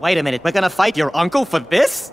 Wait a minute, we're gonna fight your uncle for this?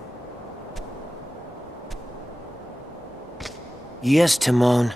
Yes, Timon.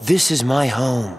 This is my home.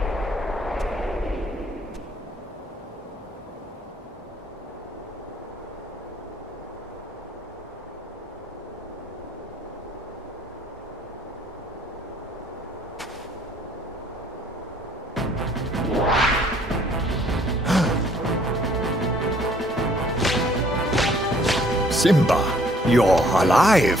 Simba, you're alive.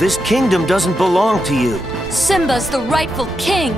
This kingdom doesn't belong to you. Simba's the rightful king.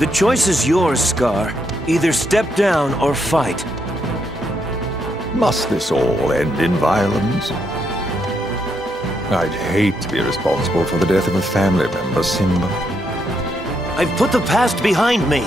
The choice is yours, Scar. Either step down or fight. Must this all end in violence? I'd hate to be responsible for the death of a family member, Simba. I've put the past behind me.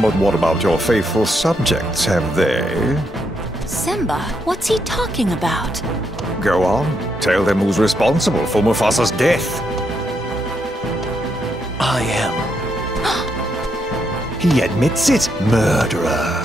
But what about your faithful subjects? Have they? Simba, what's he talking about? Go on. Tell them who's responsible for Mufasa's death. I am. He admits it, murderer.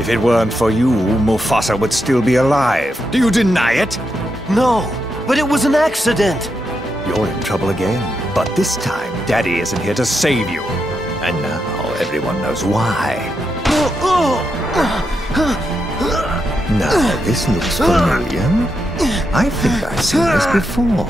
If it weren't for you, Mufasa would still be alive. Do you deny it? No, but it was an accident. You're in trouble again. But this time, Daddy isn't here to save you. And now everyone knows why. Now, this looks familiar. I think I've seen this before.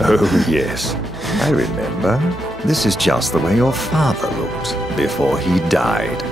Oh, yes. I remember. This is just the way your father looked before he died.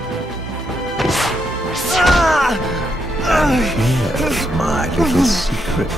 Here's my little secret.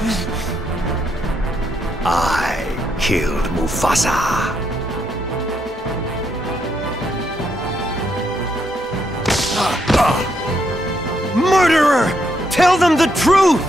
I killed Mufasa. Murderer! Tell them the truth!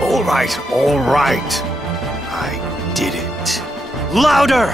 All right, all right. I did it. Louder!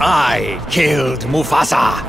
I killed Mufasa.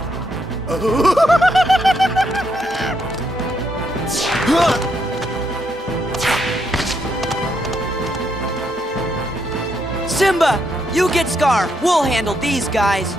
Simba, you get Scar. We'll handle these guys.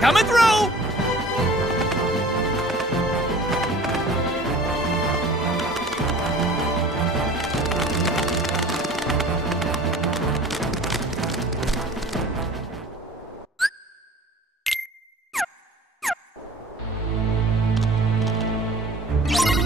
Coming through!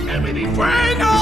Emily Frano!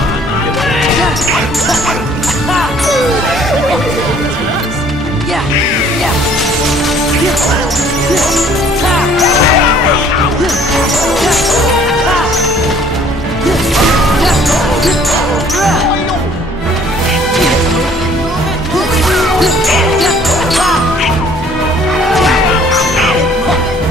through!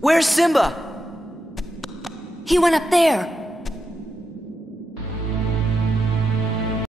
Where's Simba? He went up there.